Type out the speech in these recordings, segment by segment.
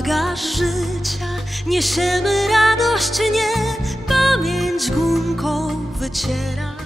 bagaż życia niesiemy radość, nie pamięć gumką wyciera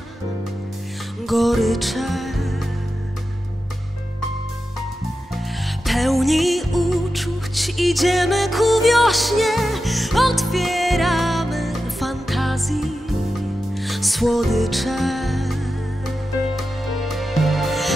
gorycze. Pełni uczuć idziemy ku wiośnie, otwieramy fantazji słodycze.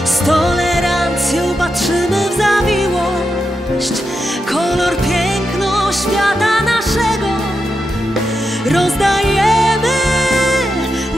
Z tolerancją patrzymy w zawiłość, świata naszego. Rozdajemy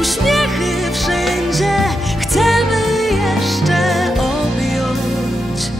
uśmiechy wszędzie, chcemy jeszcze objąć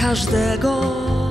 każdego.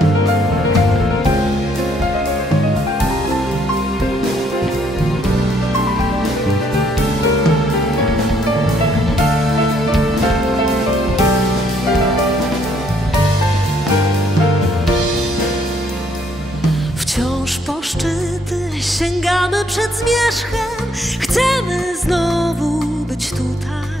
Sięgamy przed zmierzchem. Chcemy znowu być tutaj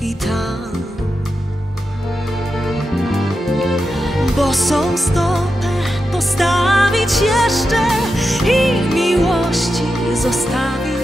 i tam. Bosą stopę postawić jeszcze i miłości zostawić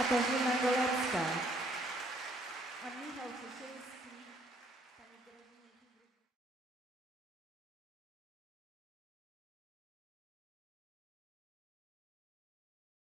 Katarzyna Golewska, a Michał Cieszyński